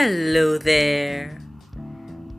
Hello there.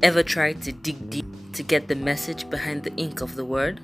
Ever tried to dig deep to get the message behind the ink of the word?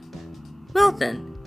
Well, then,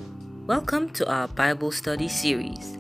welcome to our Bible study series.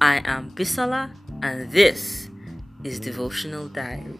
I am Bisola, and this is Devotional Diaries.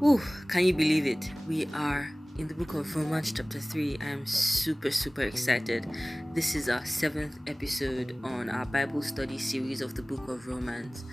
Ooh, can you believe it? We are in the book of Romans, chapter 3. I am super, super excited. This is our seventh episode on our Bible study series of the book of Romans,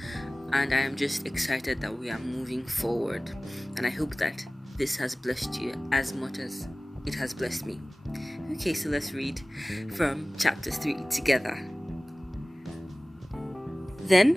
and I am just excited that we are moving forward. And I hope that this has blessed you as much as it has blessed me. Okay, so let's read from chapter 3 together. Then,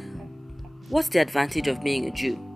what's the advantage of being a Jew?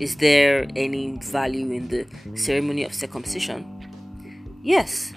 Is there any value in the ceremony of circumcision? Yes,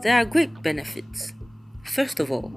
there are great benefits. First of all,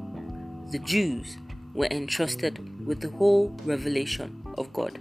the Jews were entrusted with the whole revelation of God.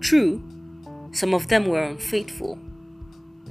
True, some of them were unfaithful,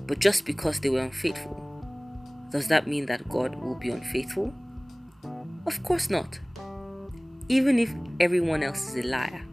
but just because they were unfaithful, does that mean that God will be unfaithful? Of course not. Even if everyone else is a liar,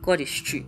God is true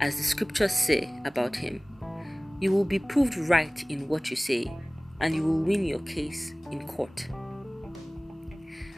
as the scriptures say about him. You will be proved right in what you say, and you will win your case in court.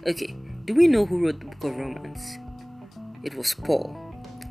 Okay, do we know who wrote the book of Romans? It was Paul.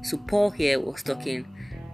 So, Paul here was talking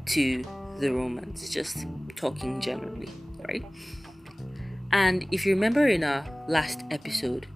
to the Romans, just talking generally, right? And if you remember in our last episode,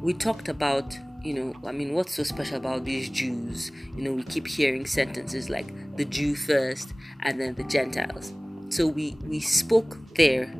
we talked about you know, I mean, what's so special about these Jews? You know, we keep hearing sentences like the Jew first and then the Gentiles. So we we spoke there,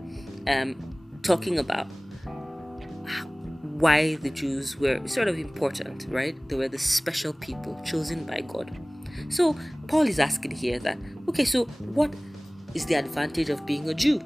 um, talking about why the Jews were sort of important, right? They were the special people chosen by God. So Paul is asking here that okay, so what is the advantage of being a Jew?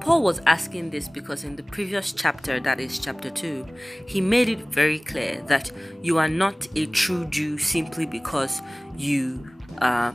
Paul was asking this because in the previous chapter, that is chapter 2, he made it very clear that you are not a true Jew simply because you, uh,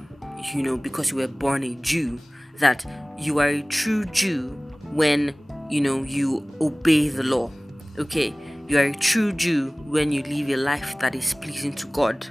you know, because you were born a Jew. That you are a true Jew when, you know, you obey the law. Okay, you are a true Jew when you live a life that is pleasing to God.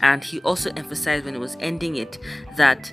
And he also emphasized when he was ending it that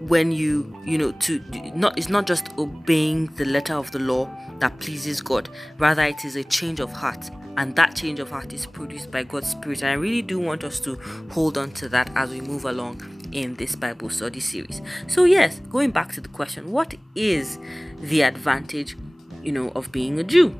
when you you know to not it's not just obeying the letter of the law that pleases god. Rather it is a change of heart. And that change of heart is produced by god's spirit. And i really do want us to hold on to that as we move along in this bible study series. So yes going back to the question what is the advantage you know of being a jew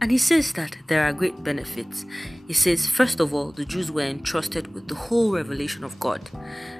and he says that there are great benefits. He says, first of all, the Jews were entrusted with the whole revelation of God.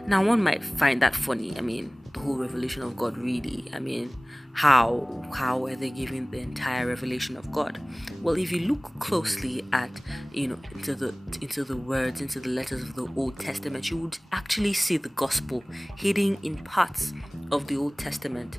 Now, one might find that funny. I mean, the whole revelation of God, really? I mean, how how were they given the entire revelation of God? Well, if you look closely at you know into the into the words, into the letters of the Old Testament, you would actually see the gospel hidden in parts of the Old Testament.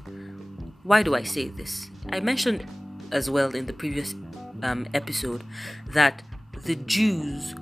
Why do I say this? I mentioned as well in the previous um, episode that the Jews,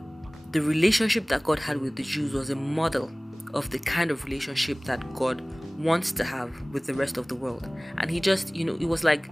the relationship that God had with the Jews was a model of the kind of relationship that God wants to have with the rest of the world. And he just, you know, it was like,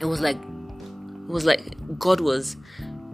it was like, it was like God was,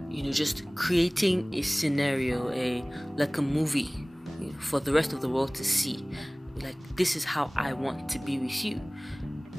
you know, just creating a scenario, a like a movie you know, for the rest of the world to see. Like this is how I want to be with you.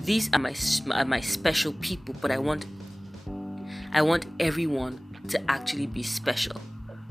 These are my are my special people, but I want I want everyone to actually be special,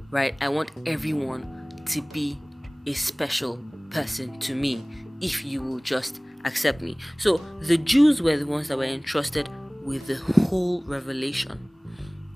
right? I want everyone to be a special person to me if you will just accept me. So the Jews were the ones that were entrusted with the whole revelation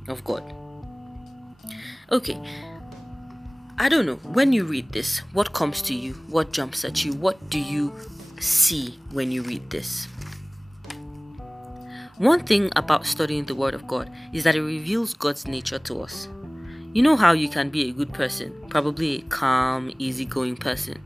of God. Okay. I don't know. When you read this, what comes to you? What jumps at you? What do you see when you read this? One thing about studying the Word of God is that it reveals God's nature to us. You know how you can be a good person, probably a calm, easygoing person,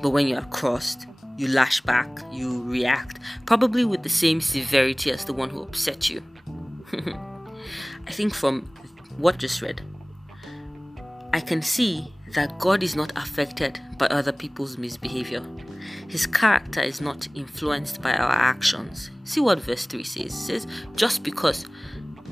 but when you are crossed, you lash back, you react, probably with the same severity as the one who upset you. I think from what just read, I can see that God is not affected by other people's misbehavior. His character is not influenced by our actions. See what verse 3 says. It says, just because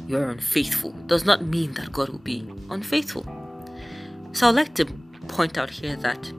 you're unfaithful does not mean that God will be unfaithful. So I'd like to point out here that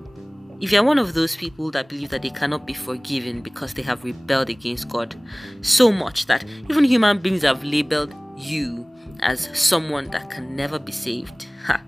if you're one of those people that believe that they cannot be forgiven because they have rebelled against God so much that even human beings have labeled you as someone that can never be saved, ha,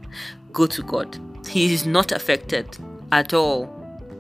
go to God. He is not affected at all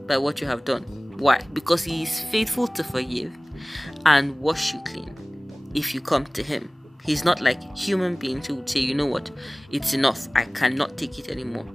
by what you have done. Why? Because He is faithful to forgive and wash you clean if you come to Him. He's not like human beings who would say, you know what, it's enough. I cannot take it anymore.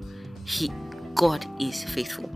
He God is faithful.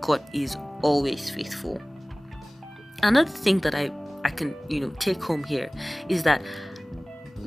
God is always faithful. Another thing that I, I can, you know, take home here is that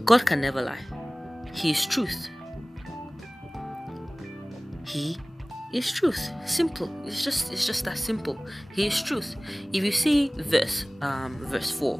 God can never lie. He is truth. He is truth. Simple. It's just it's just that simple. He is truth. If you see verse um verse 4,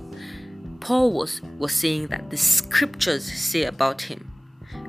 Paul was was saying that the scriptures say about him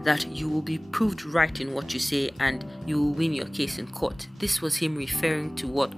that you will be proved right in what you say and you will win your case in court. This was him referring to what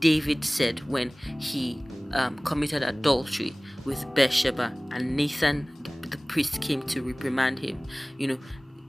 David said when he um, committed adultery with Bathsheba and Nathan, the priest, came to reprimand him. You know,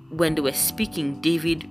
when they were speaking, David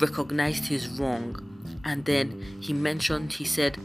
recognized his wrong and then he mentioned, he said,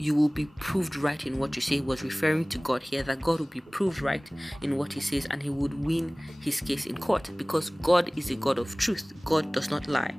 you will be proved right in what you say he was referring to God here that God will be proved right in what he says and he would win his case in court because God is a God of truth. God does not lie.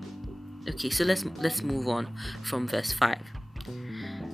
Okay, so let's let's move on from verse 5.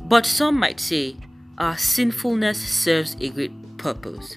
But some might say our sinfulness serves a great purpose,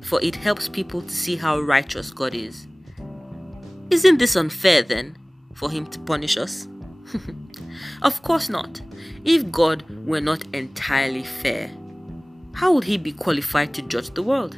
for it helps people to see how righteous God is. Isn't this unfair then for him to punish us? of course not. If God were not entirely fair, how would he be qualified to judge the world?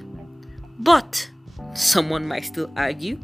But, someone might still argue,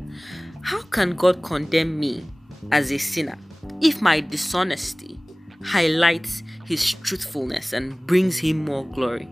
how can God condemn me as a sinner if my dishonesty highlights his truthfulness and brings him more glory?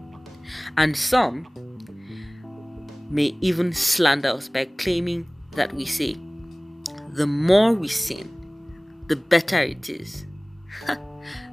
And some may even slander us by claiming that we say, the more we sin, the better it is.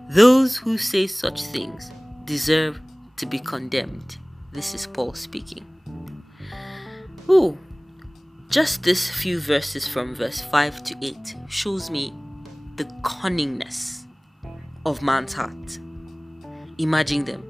Those who say such things deserve to be condemned. This is Paul speaking. Ooh, just this few verses from verse 5 to 8 shows me the cunningness of man's heart. Imagine them.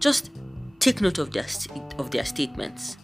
Just take note of their, of their statements.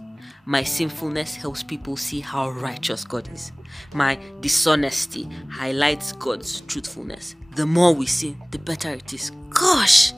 My sinfulness helps people see how righteous God is. My dishonesty highlights God's truthfulness. The more we sin, the better it is. Gosh!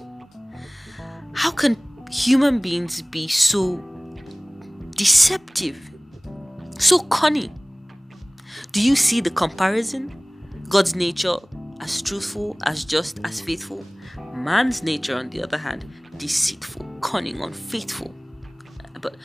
How can human beings be so deceptive? So cunning? Do you see the comparison? God's nature as truthful, as just, as faithful. Man's nature, on the other hand, deceitful, cunning, unfaithful. But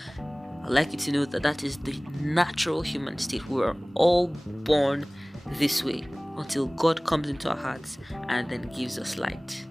I'd like you to know that that is the natural human state. We are all born this way until God comes into our hearts and then gives us light.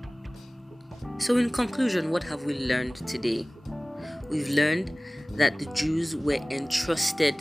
So, in conclusion, what have we learned today? We've learned that the Jews were entrusted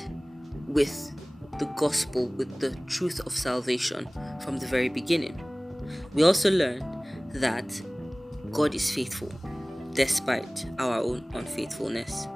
with the gospel, with the truth of salvation from the very beginning. We also learned that God is faithful despite our own unfaithfulness.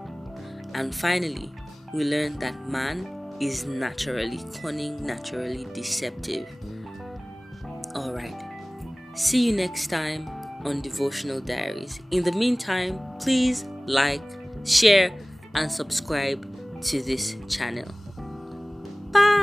And finally, we learned that man is naturally cunning, naturally deceptive. Alright, see you next time on Devotional Diaries. In the meantime, please like, share, and subscribe to this channel. Bye.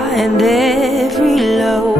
and every low.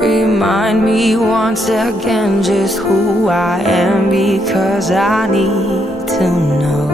Remind me once again just who I am because I need to know.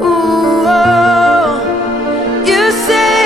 Ooh, oh, you say.